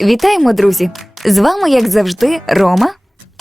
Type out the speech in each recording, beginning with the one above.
Вітаємо, друзі! З вами, як завжди, Рома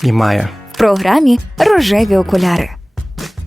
І Майя, в програмі Рожеві окуляри.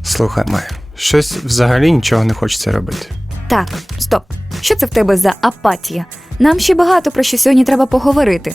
слухай, Майя, щось взагалі нічого не хочеться робити. Так, стоп. Що це в тебе за апатія? Нам ще багато про що сьогодні треба поговорити.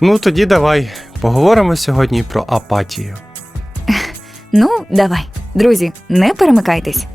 Ну тоді давай поговоримо сьогодні про апатію. Ну, давай. Друзі, не перемикайтесь.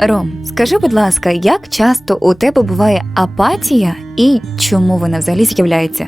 Ром, скажи, будь ласка, як часто у тебе буває апатія і чому вона взагалі з'являється?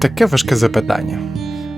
Таке важке запитання.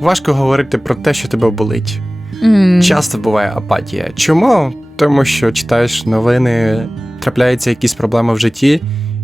Важко говорити про те, що тебе болить. М, Часто буває апатія. Чому? Тому що читаєш новини, трапляються якісь проблеми в житті,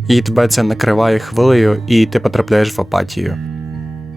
і тебе це накриває хвилею, і ти потрапляєш в апатію.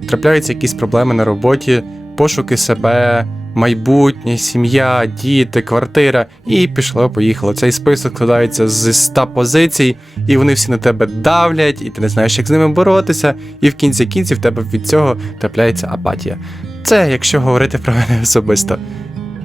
Трапляються якісь проблеми на роботі, пошуки себе, майбутнє, сім'я, діти, квартира, і пішло, поїхало. Цей список складається з 100 позицій, і вони всі на тебе давлять, і ти не знаєш, як з ними боротися, і в кінці кінців в тебе від цього трапляється апатія. Це якщо говорити про мене особисто.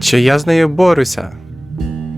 Чи я з нею борюся?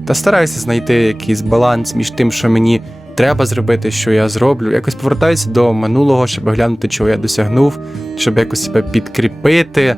Та стараюся знайти якийсь баланс між тим, що мені треба зробити, що я зроблю. Якось повертаюся до минулого, щоб глянути, чого я досягнув, щоб якось себе підкріпити.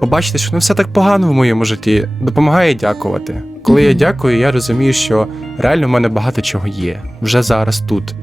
Побачити, що не все так погано в моєму житті, допомагає дякувати. Коли я дякую, я розумію, що реально в мене багато чого є вже зараз тут.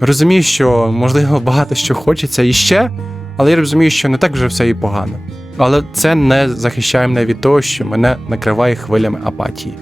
Розумію, що можливо багато що хочеться іще, але я розумію, що не так вже все і погано. Але це не захищає мене від того, що мене накриває хвилями апатії.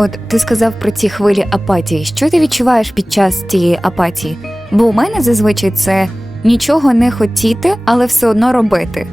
От ти сказав про ці хвилі апатії. Що ти відчуваєш під час цієї апатії? Бо у мене зазвичай це нічого не хотіти, але все одно робити.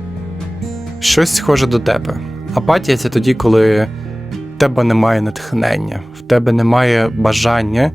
Щось схоже до тебе. Апатія це тоді, коли в тебе немає натхнення, в тебе немає бажання,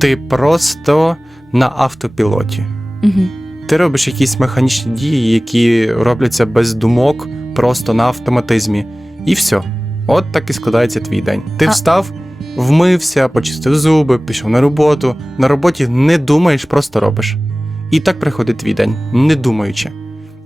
ти просто на автопілоті. Угу. Ти робиш якісь механічні дії, які робляться без думок, просто на автоматизмі. І все. От так і складається твій день. Ти А- встав, вмився, почистив зуби, пішов на роботу. На роботі не думаєш, просто робиш. І так приходить твій день, не думаючи.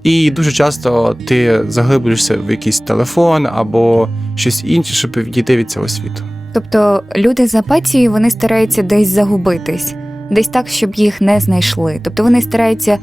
І дуже часто ти заглиблюєшся в якийсь телефон або щось інше, щоб відійти від цього світу. Тобто люди з апатією вони стараються десь загубитись, десь так, щоб їх не знайшли. Тобто вони стараються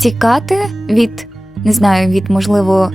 тікати від, не знаю, від можливо,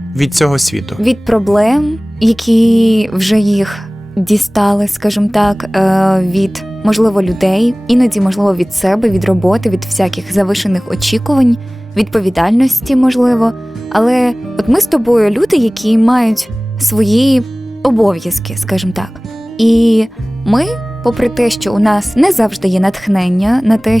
Від цього світу. від проблем, які вже їх дістали, скажімо так, е, від можливо людей, іноді, можливо, від себе, від роботи, від всяких завишених очікувань, відповідальності, можливо. Але от ми з тобою люди, які мають свої обов'язки, скажімо так. І ми, попри те, що у нас не завжди є натхнення на те,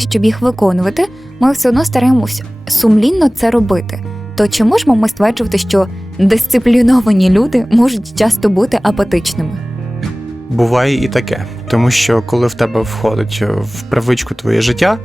щоб їх виконувати, ми все одно стараємось сумлінно це робити. То чи можемо ми стверджувати, що дисципліновані люди можуть часто бути апатичними? Буває і таке, тому що коли в тебе входить в привичку твоє життя,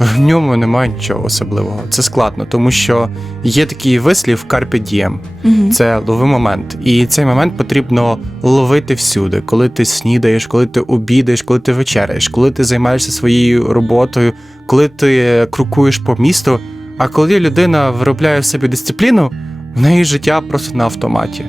в ньому немає нічого особливого. Це складно, тому що є такий вислів Carpe diem. Угу. Це лови момент. І цей момент потрібно ловити всюди, коли ти снідаєш, коли ти обідаєш, коли ти вечеряєш, коли ти займаєшся своєю роботою, коли ти крокуєш по місту. А коли людина виробляє в собі дисципліну, в неї життя просто на автоматі.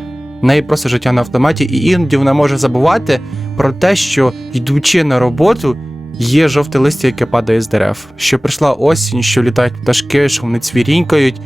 Неї просто життя на автоматі, і іноді вона може забувати про те, що йдучи на роботу, є жовте листя, яке падає з дерев, що прийшла осінь, що літають пташки, що вони цвірінькають.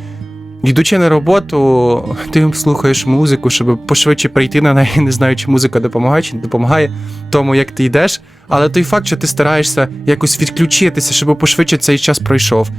Йдучи на роботу, ти слухаєш музику, щоб пошвидше прийти на неї, не знаю, чи музика допомагає, чи не допомагає тому, як ти йдеш. Але той факт, що ти стараєшся якось відключитися, щоб пошвидше цей час пройшов.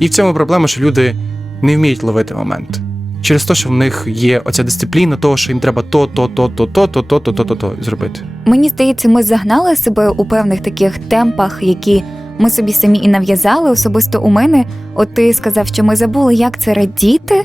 І в цьому проблема, що люди не вміють ловити момент. Через те, що в них є оця дисципліна, того, що їм треба то, то, то, то, то, то, то, то, то, то, то зробити. Мені здається, ми загнали себе у певних таких темпах, які ми собі самі і нав'язали. Особисто у мене, от ти сказав, що ми забули, як це радіти.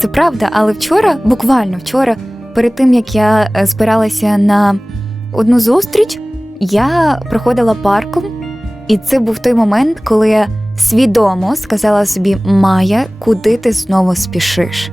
Це правда, але вчора, буквально вчора, перед тим як я е, збиралася на одну зустріч, я проходила парком, і це був той момент, коли я свідомо сказала собі: Майя, куди ти знову спішиш?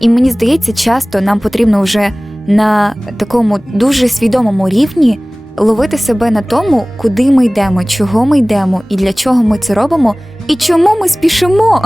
І мені здається, часто нам потрібно вже на такому дуже свідомому рівні ловити себе на тому, куди ми йдемо, чого ми йдемо і для чого ми це робимо, і чому ми спішимо.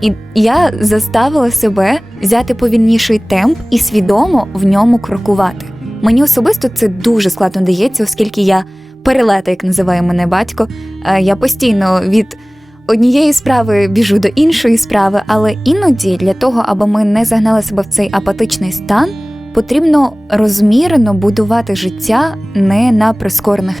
І я заставила себе взяти повільніший темп і свідомо в ньому крокувати. Мені особисто це дуже складно дається, оскільки я перелета, як називає мене батько. Е, Я постійно від однієї справи біжу до іншої справи, але іноді для того, аби ми не загнали себе в цей апатичний стан, потрібно розмірено будувати життя не на прискорених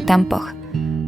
темпах.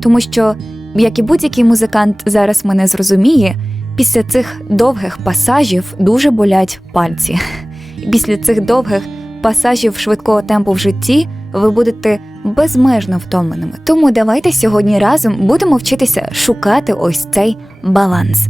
Тому що, як і будь-який музикант зараз мене зрозуміє, після цих довгих пасажів дуже болять пальці. Після цих довгих пасажів швидкого темпу в житті ви будете безмежно втомленими. Тому давайте сьогодні разом будемо вчитися шукати ось цей баланс.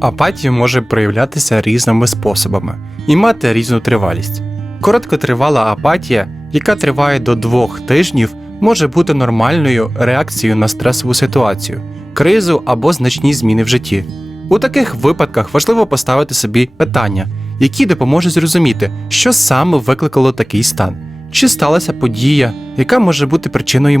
Апатія може проявлятися різними способами і мати різну тривалість. Короткотривала апатія, яка триває до двох тижнів, може бути нормальною реакцією на стресову ситуацію, кризу або значні зміни в житті. У таких випадках важливо поставити собі питання, які допоможуть зрозуміти, що саме викликало такий стан, чи сталася подія, яка може бути причиною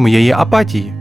моєї апатії.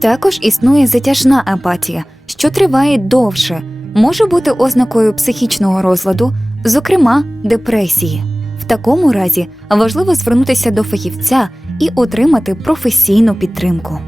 Також існує затяжна апатія, що триває довше, може бути ознакою психічного розладу, зокрема депресії. В такому разі важливо звернутися до фахівця і отримати професійну підтримку.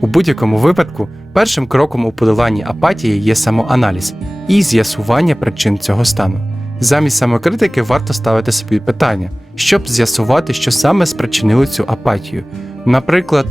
У будь-якому випадку, першим кроком у подоланні апатії є самоаналіз і з'ясування причин цього стану. Замість самокритики варто ставити собі питання, щоб з'ясувати, що саме спричинило цю апатію. Наприклад,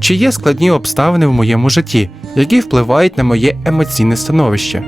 чи є складні обставини в моєму житті, які впливають на моє емоційне становище.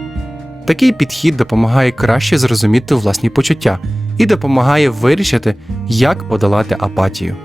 Такий підхід допомагає краще зрозуміти власні почуття і допомагає вирішити, як подолати апатію.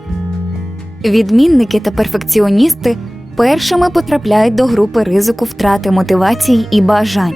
Відмінники та перфекціоністи першими потрапляють до групи ризику втрати мотивації і бажань.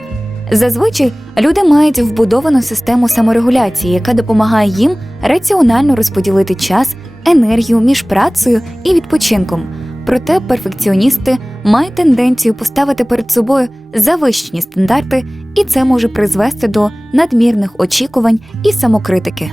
Зазвичай люди мають вбудовану систему саморегуляції, яка допомагає їм раціонально розподілити час, енергію між працею і відпочинком. Проте перфекціоністи мають тенденцію поставити перед собою завищені стандарти, і це може призвести до надмірних очікувань і самокритики.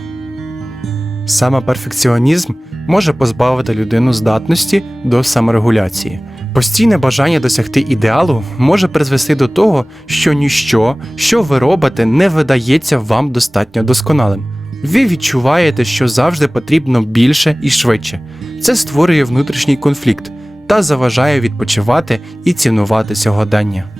Саме перфекціонізм може позбавити людину здатності до саморегуляції. Постійне бажання досягти ідеалу може призвести до того, що ніщо, що ви робите, не видається вам достатньо досконалим. Ви відчуваєте, що завжди потрібно більше і швидше. Це створює внутрішній конфлікт та заважає відпочивати і цінувати сьогодення.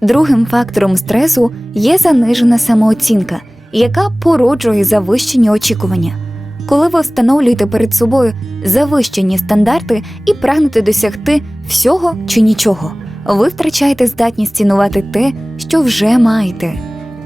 Другим фактором стресу є занижена самооцінка, яка породжує завищені очікування. Коли ви встановлюєте перед собою завищені стандарти і прагнете досягти всього чи нічого, ви втрачаєте здатність цінувати те, що вже маєте.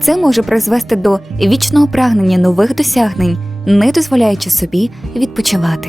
Це може призвести до вічного прагнення нових досягнень, не дозволяючи собі відпочивати.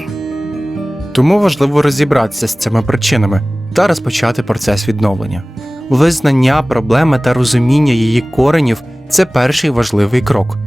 Тому важливо розібратися з цими причинами та розпочати процес відновлення. Визнання проблеми та розуміння її коренів це перший важливий крок.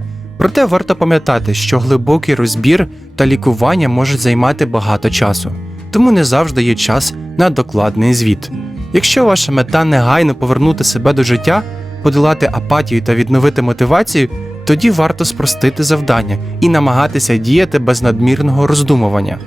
Проте варто пам'ятати, що глибокий розбір та лікування можуть займати багато часу, тому не завжди є час на докладний звіт. Якщо ваша мета негайно повернути себе до життя, подолати апатію та відновити мотивацію, тоді варто спростити завдання і намагатися діяти без надмірного роздумування.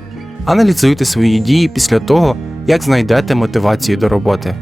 Аналізуйте свої дії після того, як знайдете мотивацію до роботи.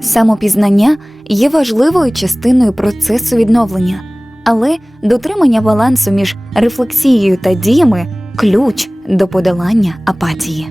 Самопізнання є важливою частиною процесу відновлення, але дотримання балансу між рефлексією та діями ключ до подолання апатії.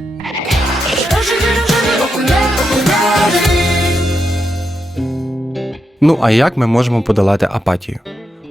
Ну а як ми можемо подолати апатію?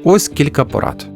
Ось кілька порад.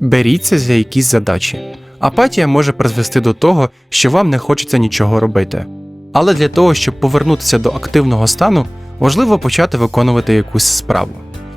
Беріться за якісь задачі. Апатія може призвести до того, що вам не хочеться нічого робити. Але для того, щоб повернутися до активного стану, важливо почати виконувати якусь справу.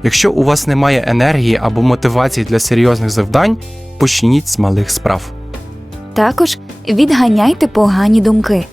Якщо у вас немає енергії або мотивації для серйозних завдань, почніть з малих справ. Також відганяйте погані думки.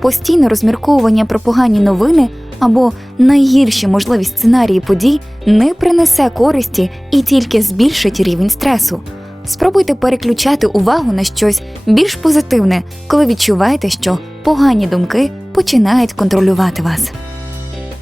Постійне розмірковування про погані новини або найгірші можливі сценарії подій не принесе користі і тільки збільшить рівень стресу. Спробуйте переключати увагу на щось більш позитивне, коли відчуваєте, що погані думки починають контролювати вас.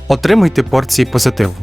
Отримуйте порції позитиву.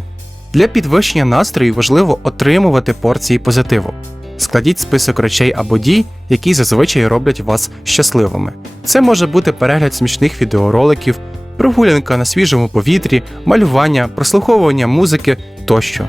Для підвищення настрою важливо отримувати порції позитиву. Складіть список речей або дій, які зазвичай роблять вас щасливими. Це може бути перегляд смішних відеороликів, прогулянка на свіжому повітрі, малювання, прослуховування музики тощо.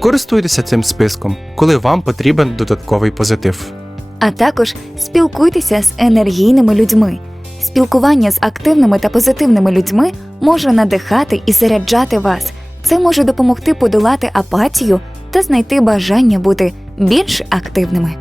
Користуйтеся цим списком, коли вам потрібен додатковий позитив. А також спілкуйтеся з енергійними людьми. Спілкування з активними та позитивними людьми може надихати і заряджати вас. Це може допомогти подолати апатію та знайти бажання бути більш активними.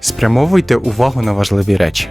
Спрямовуйте увагу на важливі речі.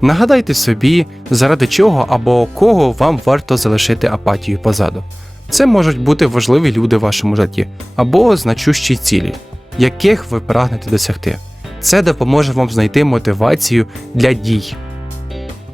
Нагадайте собі, заради чого або кого вам варто залишити апатію позаду. Це можуть бути важливі люди в вашому житті або значущі цілі, яких ви прагнете досягти. Це допоможе вам знайти мотивацію для дій.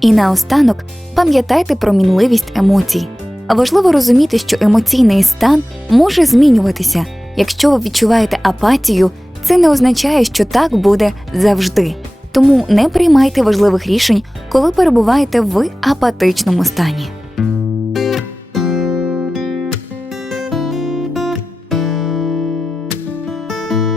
І наостанок пам'ятайте про мінливість емоцій. Важливо розуміти, що емоційний стан може змінюватися. Якщо ви відчуваєте апатію, це не означає, що так буде завжди. Тому не приймайте важливих рішень, коли перебуваєте в апатичному стані.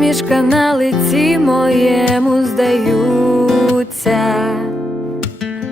Посмішка на лиці моєму здаються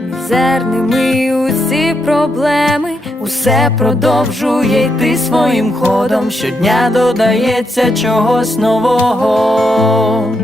мізерними усі проблеми, усе продовжує йти своїм ходом. Щодня додається чогось нового.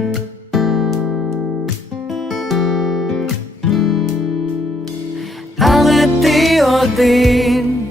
Але ти один,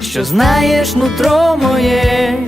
що знаєш нутро моє,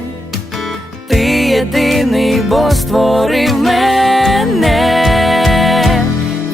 єдиний, бо створив мене,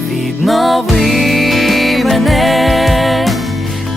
віднови мене,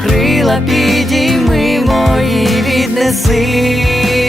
крила підійми мої, віднеси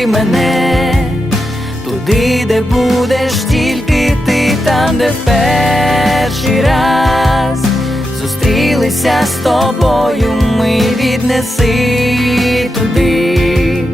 мене. Туди, де будеш тільки ти, там, де в перший раз. Зустрілися з тобою, ми віднеси туди,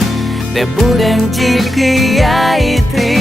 де будем тільки я і ти,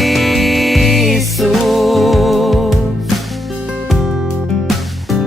Ісус,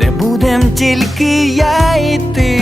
де будем тільки я і ти,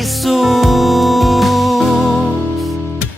Ісус,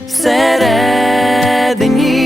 всередині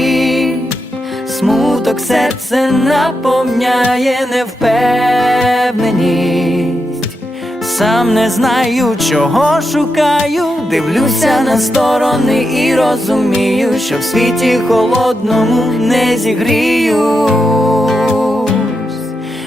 смуток серце наповняє невпевненість. Сам не знаю, чого шукаю, дивлюся на сторони і розумію, що в світі холодному не зігріюсь.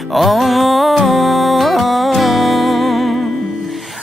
О,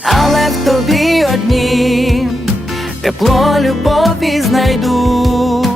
але в тобі одні тепло любові знайду,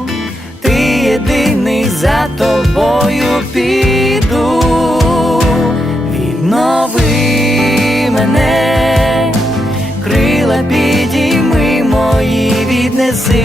ти єдиний за тобою піду, віднови мене, крила підійми мої, віднеси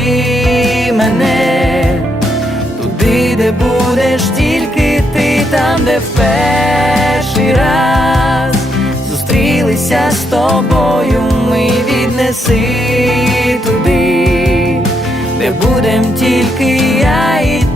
мене туди, де будеш тільки ти, там, де в перший раз зустрілися з тобою, ми віднеси туди, де будем тільки я і ти,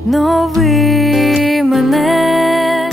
Віднови мене,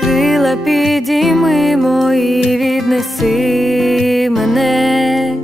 крила підійми мої, віднеси мене,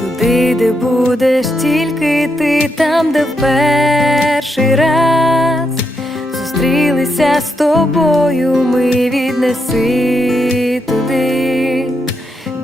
туди, де будеш тільки ти, там, де в перший раз. Зустрілися з тобою, ми віднеси туди,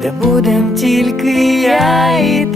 де будем тільки я і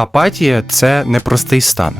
Апатія це непростий стан,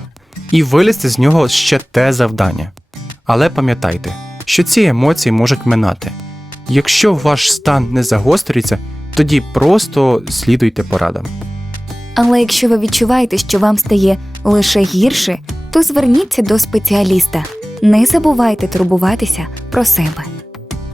і вилізти з нього ще те завдання. Але пам'ятайте, що ці емоції можуть минати. Якщо ваш стан не загострюється, тоді просто слідуйте порадам. Але якщо ви відчуваєте, що вам стає лише гірше, то зверніться до спеціаліста. Не забувайте турбуватися про себе.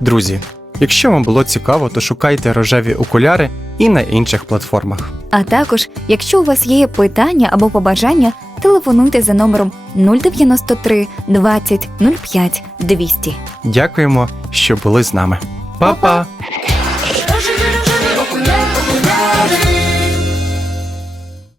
Друзі, якщо вам було цікаво, то шукайте рожеві окуляри і на інших платформах. А також, якщо у вас є питання або побажання, телефонуйте за номером 093 20 05 200. Дякуємо, що були з нами. Па-па!